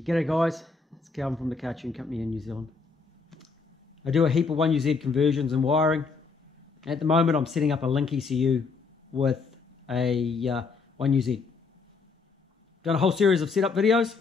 G'day guys, it's Calvin from the Cartune Company in New Zealand. I do a heap of 1UZ conversions and wiring. At the moment I'm setting up a link ECU with a uh, 1UZ. Done a whole series of setup videos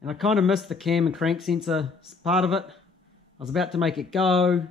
and I kind of missed the cam and crank sensor part of it. I was about to make it go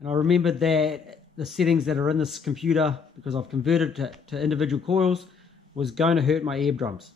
and I remembered that the settings that are in this computer because I've converted to, to individual coils was going to hurt my air drums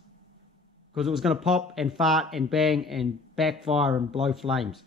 because it was going to pop and fart and bang and backfire and blow flames.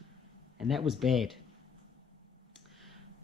And that was bad.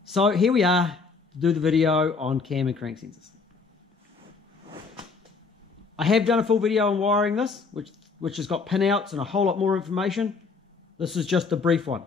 So here we are to do the video on cam and crank sensors. I have done a full video on wiring this, which, which has got pinouts and a whole lot more information. This is just a brief one.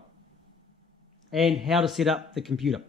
And how to set up the computer.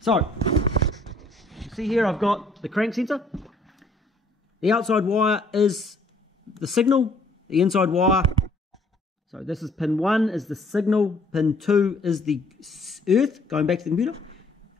So, see here I've got the crank sensor. The outside wire is the signal, the inside wire. So this is pin 1 is the signal, pin 2 is the earth, going back to the computer.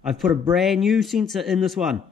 I've put a brand new sensor in this one.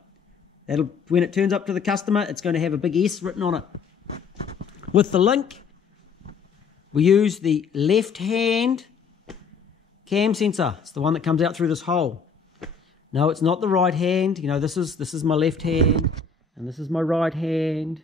That'll, when it turns up to the customer, it's going to have a big S written on it. With the link, we use the left hand cam sensor. It's the one that comes out through this hole. No, it's not the right hand. You know, this is this is my left hand, and this is my right hand.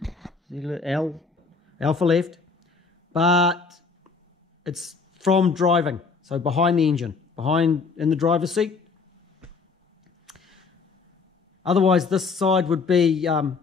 L alpha left, but it's from driving, so behind the engine, behind in the driver's seat. Otherwise, this side would be um,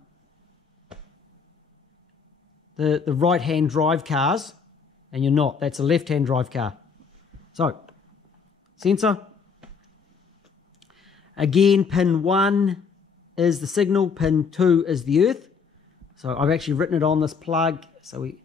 the, the right-hand drive cars, and you're not. That's a left-hand drive car. So, sensor. Again, pin 1 is the signal, pin 2 is the earth. So I've actually written it on this plug. So we, you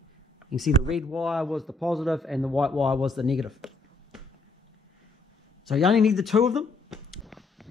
can see the red wire was the positive and the white wire was the negative. So you only need the two of them.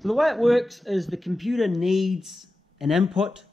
So the way it works is the computer needs an input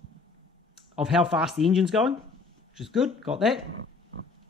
of how fast the engine's going, which is good, got that.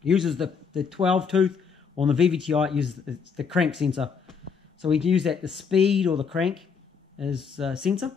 Uses the, the 12 tooth on the VVTi, it uses the crank sensor. So we use that, the speed or the crank is uh, sensor.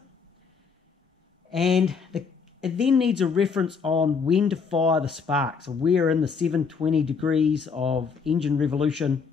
And the it then needs a reference on when to fire the spark. So we're in the 720 degrees of engine revolution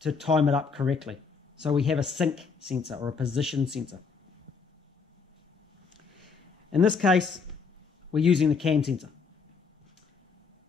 to time it up correctly. So we have a sync sensor or a position sensor. In this case, we're using the cam sensor.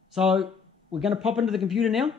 So we're going to pop into the computer now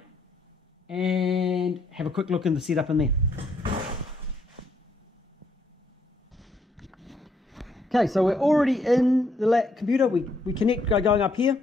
and have a quick look in the setup in there. Okay, so we're already in the computer. We, we connect by going up here.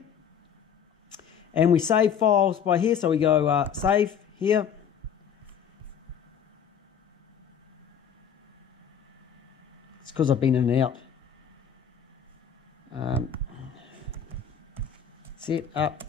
And we save files by here. So we go uh, save here. It's because I've been in and out. Um, set up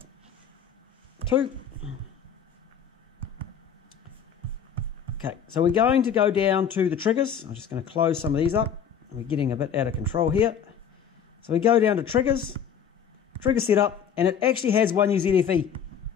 two. Okay, so we're going to go down to the triggers. I'm just going to close some of these up. We're getting a bit out of control here. So we go down to triggers, trigger setup, and it actually has 1UZFE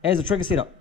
as a trigger setup.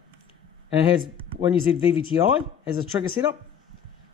And it has 1UZ VVTi as a trigger setup.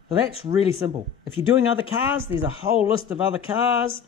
So that's really simple. If you're doing other cars, there's a whole list of other cars,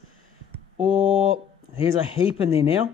or here's a heap in there now.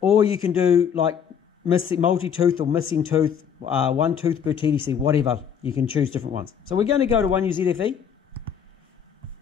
Or you can do like missing multi-tooth or missing tooth, uh, one tooth per TDC, whatever. You can choose different ones. So we're going to go to 1UZFE.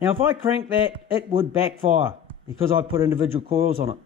Now if I crank that, it would backfire because I put individual coils on it.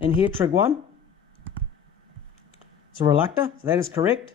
And here, trig one. It's a reluctor, so that is correct.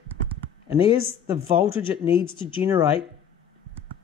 And there's the voltage it needs to generate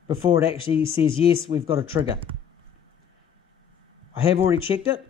before it actually says, yes, we've got a trigger. I have already checked it.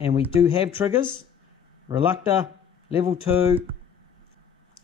And we do have triggers. Reluctor, level 2.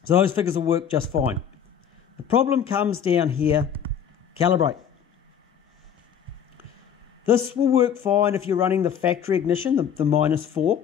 So those figures will work just fine. The problem comes down here, calibrate. This will work fine if you're running the factory ignition, the, the minus 4.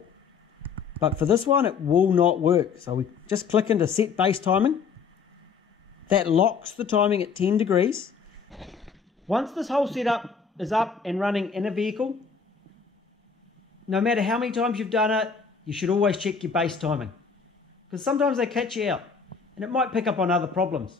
But for this one, it will not work. So we just click into set base timing. That locks the timing at 10 degrees. Once this whole setup is up and running in a vehicle, no matter how many times you've done it, you should always check your base timing. Because sometimes they catch you out and it might pick up on other problems.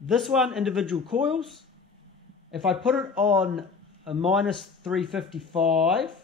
This one, individual coils, if I put it on a minus 355, it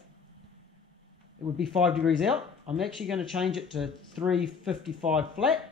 would be 5 degrees out. I'm actually going to change it to 355 flat.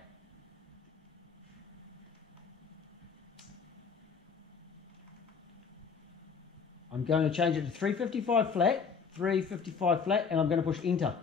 I'm going to change it to 355 flat, 355 flat, and I'm going to push enter.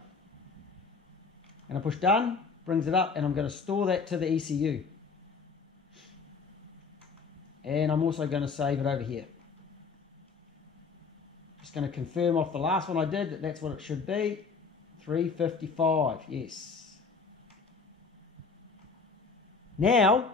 And I push done, brings it up, and I'm going to store that to the ECU. And I'm also going to save it over here. Just going to confirm off the last one I did that that's what it should be. 355, yes. Now,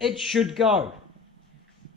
it should go.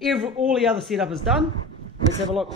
Every, all the other setup is done. Let's have a look.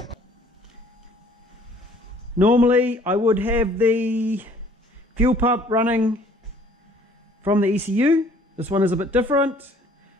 Normally, I would have the fuel pump running from the ECU. This one is a bit different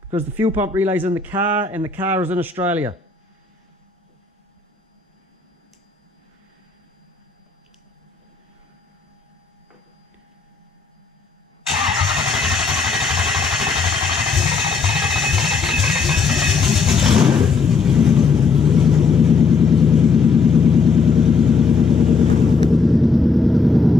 because the fuel pump relay is in the car and the car is in Australia.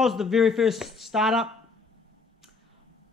Was the very first startup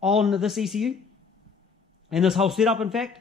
on this ECU. And this whole setup, in fact,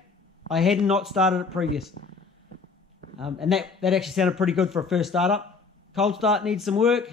I had not started it previous. Um, and that, that actually sounded pretty good for a first startup. Cold start needs some work,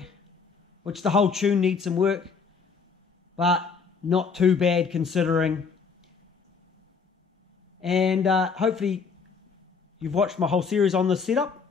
which the whole tune needs some work, but not too bad considering. And uh, hopefully you've watched my whole series on this setup.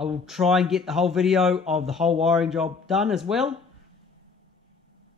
I will try and get the whole video of the whole wiring job done as well.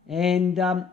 And um,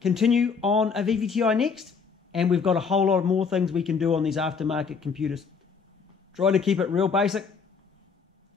continue on a VVTi next. And we've got a whole lot more things we can do on these aftermarket computers. Try to keep it real basic.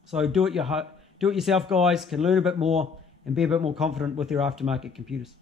So do it, your, do it yourself, guys. Can learn a bit more and be a bit more confident with your aftermarket computers.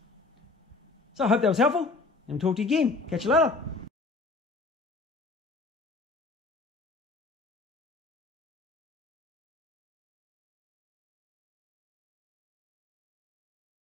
So I hope that was helpful. And talk to you again. Catch you later.